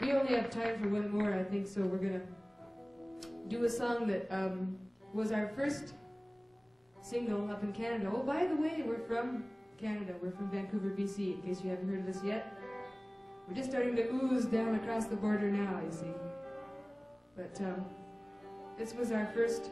we only have time for one more, I think, so we're going to do a song that um, was our first single up in Canada. Oh, by the way, we're from Canada. We're from Vancouver, BC, in case you haven't heard of us yet. We're just starting to ooze down across the border now, you see. But um, this was our first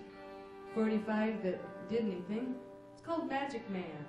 45 that did anything. It's called Magic Man.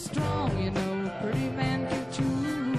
strong, you know, a pretty man can choose.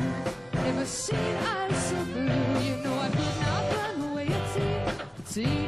Never seen eyes so blue, you know, I could not run away. It seemed, it seemed.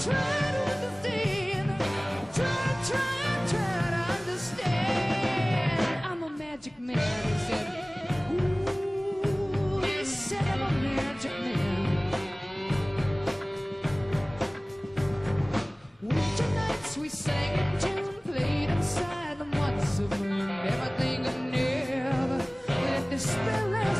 Train.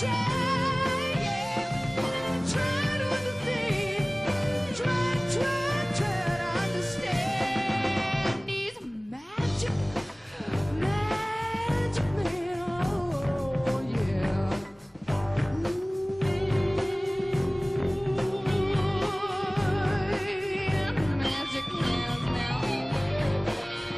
change.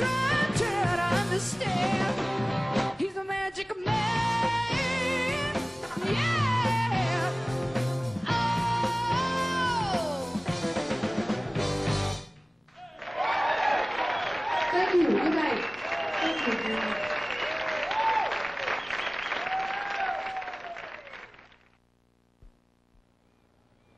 trying to understand.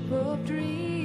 Annie ship of dreams.